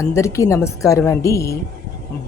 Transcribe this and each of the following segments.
అందరికీ నమస్కారం అండి.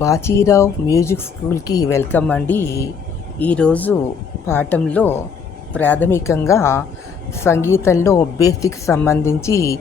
బాచీరావు మ్యూజిక్ స్కూల్కి వెల్కమ్ అండి. ఈరోజు పాఠంలో ప్రాథమికంగా సంగీతంలో బేసిక్ సంబంధించి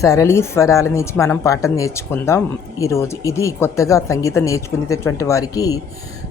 సరళీ స్వరాల నుంచి మనం పాఠం నేర్చుకుందాం. ఈరోజు ఇది కొత్తగా సంగీతం నేర్చుకునేటటువంటి వారికి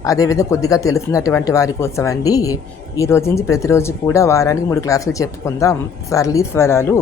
అదేవిధంగా కొద్దిగా తెలిసినటువంటి వారి కోసం అండి. ఈరోజు నుంచి ప్రతిరోజు కూడా వారానికి మూడు క్లాసులు చెప్పుకుందాం. సరళీ స్వరాలు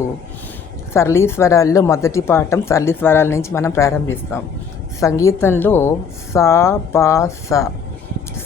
సరళీ స్వరాల్లో మొదటి పాఠం సరళీ స్వరాల నుంచి మనం ప్రారంభిస్తాం. సంగీతంలో సా పా సా.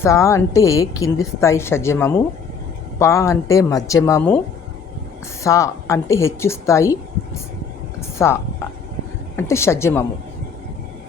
సా అంటే కింది స్థాయి షజమము పా అంటే మధ్యమము సా అంటే హెచ్చు స్థాయి సా అంటే షడ్జమము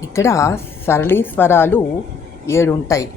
ఇక్కడ సరళీ స్వరాలు ఏడు ఉంటాయి.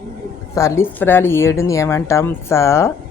సరళీ స్వరాలు ఏడుని ఏమంటాం? స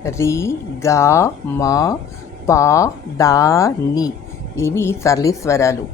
రి గా మా పా డా ని. ఇవి సరళీ స్వరాలు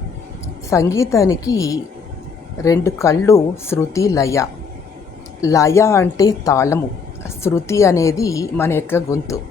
సంగీతానికి రెండు కళ్ళు శృతి లయ. లయ అంటే తాళము. శృతి అనేది మన యొక్క గొంతు.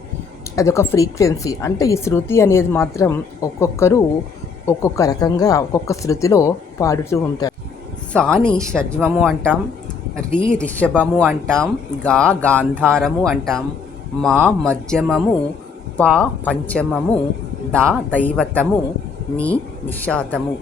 అదొక ఫ్రీక్వెన్సీ. అంటే ఈ శృతి అనేది మాత్రం ఒక్కొక్కరు ఒక్కొక్క రకంగా ఒక్కొక్క శృతిలో పాడుతూ ఉంటారు. సాని షడ్జమము అంటాం. రి రిషభము అంటాం. గా గాంధారము అంటాం. మా మధ్యమము పా పంచమము దా దైవతము నీ నిషాదము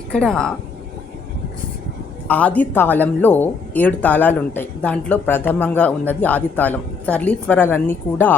ఇక్కడ ఆది తాళంలో ఏడు తాళాలు ఉంటాయి దాంట్లో ప్రథమంగా ఉన్నది ఆది తాళం. సరళీ స్వరాలన్నీ కూడా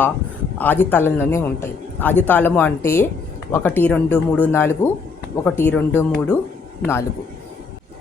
ఆది తాళంలోనే ఉంటాయి. ఆది తాళము అంటే ఒకటి రెండు మూడు నాలుగు ఒకటి రెండు మూడు నాలుగు.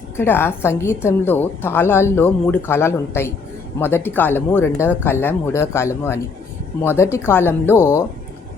ఇక్కడ సంగీతంలో తాళాల్లో మూడు కాలాలు ఉంటాయి మొదటి కాలము రెండవ కాలం మూడవ కాలము అని. మొదటి కాలంలో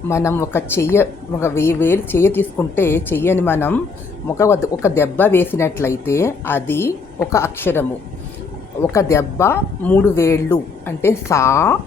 మనం ఒక చెయ్య ఒక వే వేలు చెయ్య తీసుకుంటే చెయ్యని మనం ఒక ఒక దెబ్బ వేసినట్లయితే అది ఒక అక్షరము. ఒక దెబ్బ మూడు వేళ్ళు అంటే సా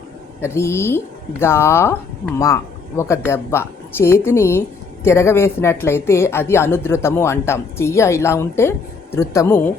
రీ గా మా ఒక దెబ్బ. చేతిని తిరగవేసినట్లయితే అది అనుధృతము అంటాం. చెయ్య ఇలా ఉంటే ధృతము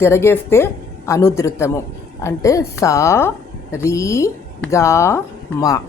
తిరగేస్తే అనుధృతము. అంటే సా రీ గా మా.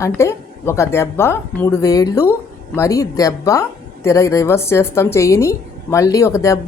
అంటే ఒక దెబ్బ మూడు వేళ్ళు మరి దెబ్బ తిర రివర్స్ చేస్తాం చెయ్యిని మళ్ళీ ఒక దెబ్బ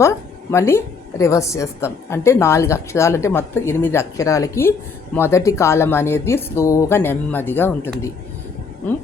మళ్ళీ రివర్స్ చేస్తాం. అంటే నాలుగు అక్షరాలు అంటే మొత్తం ఎనిమిది అక్షరాలకి మొదటి కాలం అనేది స్లోగా నెమ్మదిగా ఉంటుంది.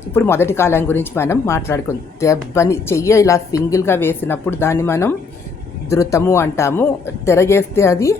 ఇప్పుడు మొదటి కాలం గురించి మనం మాట్లాడుకుందాం. దెబ్బని చెయ్యి ఇలా సింగిల్గా వేసినప్పుడు దాన్ని మనం ధృతము అంటాము. తిరగేస్తే అది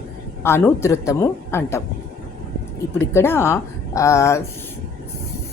అనుధృతము అంటాం. ఇప్పుడు ఇక్కడ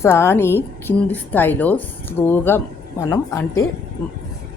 సాని కింది స్థాయిలో స్లోగా మనం అంటే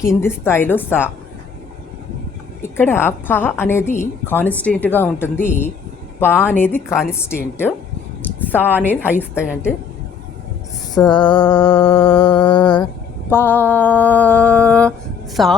కింది స్థాయిలో సా. ఇక్కడ పా అనేది కాన్స్టెంట్గా ఉంటుంది. పా అనేది కాన్స్టెంట్ సా అనేది హై స్థాయి అంటే స పా సా.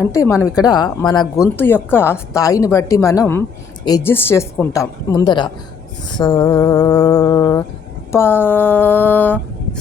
అంటే మనం ఇక్కడ మన గొంతు యొక్క స్థాయిని బట్టి మనం అడ్జస్ట్ చేసుకుంటాం. ముందర స పా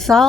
సా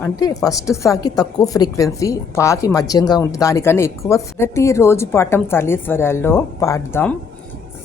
అంటే ఫస్ట్ సాకి తక్కువ ఫ్రీక్వెన్సీ పాకి మధ్యంగా ఉంటుంది దానికన్నా ఎక్కువ మొదటి రోజు పాఠం తల్లీశ్వరాల్లో పాడదాం.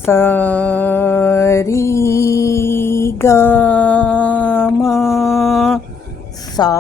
సరి గా మా సా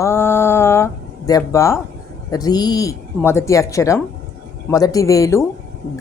దెబ్బ రీ మొదటి అక్షరం మొదటి వేలు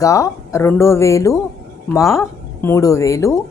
గా రెండో వేలు మా మూడో వేలు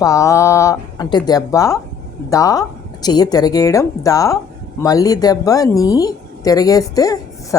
పా అంటే దెబ్బ దా చెయ్యి తిరగేయడం దా మళ్ళీ దెబ్బ నీ తిరగేస్తే స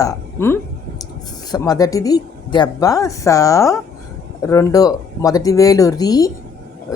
మొదటిది దెబ్బ స రెండో మొదటి వేలు రీ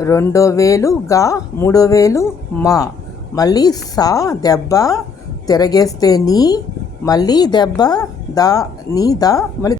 రెండో వేలు గా మూడో వేలు మా. మళ్ళీ సా దెబ్బ తిరగేస్తే నీ మళ్ళీ దెబ్బ దా నీ దా మళ్ళీ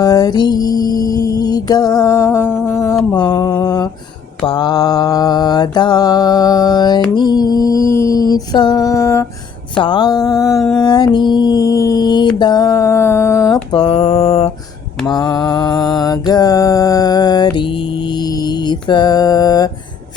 సారీగా గా మా పాదాని సా సాని దా ప మా గరి స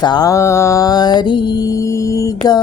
సారీ గా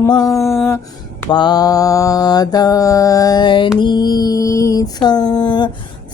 మా పాదని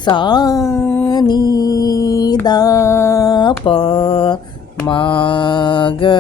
సా సాని దా ప మాగరి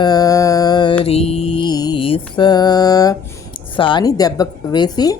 సాని దెబ్బ వేసి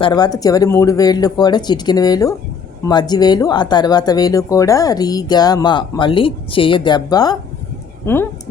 తర్వాత చివరి మూడు వేళ్ళు కూడా చిటికిన వేలు మధ్య వేలు ఆ తర్వాత వేలు కూడా రీగా మా. మళ్ళీ చేయ దెబ్బ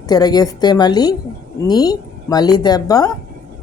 తిరగేస్తే మళ్ళీ నీ మళ్ళీ దెబ్బ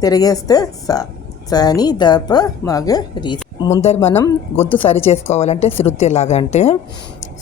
తిరగేస్తే సా. సాని దప మగ రీ ముందర మనం గొంతు సరి చేసుకోవాలంటే శృతి ఎలాగంటే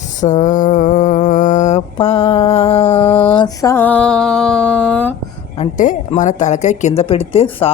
స పా సా అంటే మన తలకాయ కింద పెడితే సా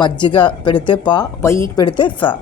మజ్జిగ పెడితే పా పైకి పెడితే సా.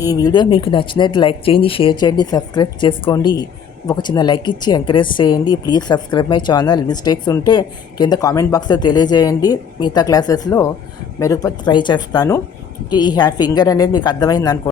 ఈ వీడియో మీకు నచ్చినట్టు లైక్ చేయండి షేర్ చేయండి సబ్స్క్రైబ్ చేసుకోండి. ఒక చిన్న లైక్ ఇచ్చి ఎంకరేజ్ చేయండి. Please subscribe my channel. Mistakes ఉంటే కింద కామెంట్ బాక్స్లో తెలియజేయండి. మిగతా క్లాసెస్లో మెరుగుపరిచి ట్రై చేస్తాను. ఈ హ్యా ఫింగర్ అనేది మీకు అర్థమైంది అనుకో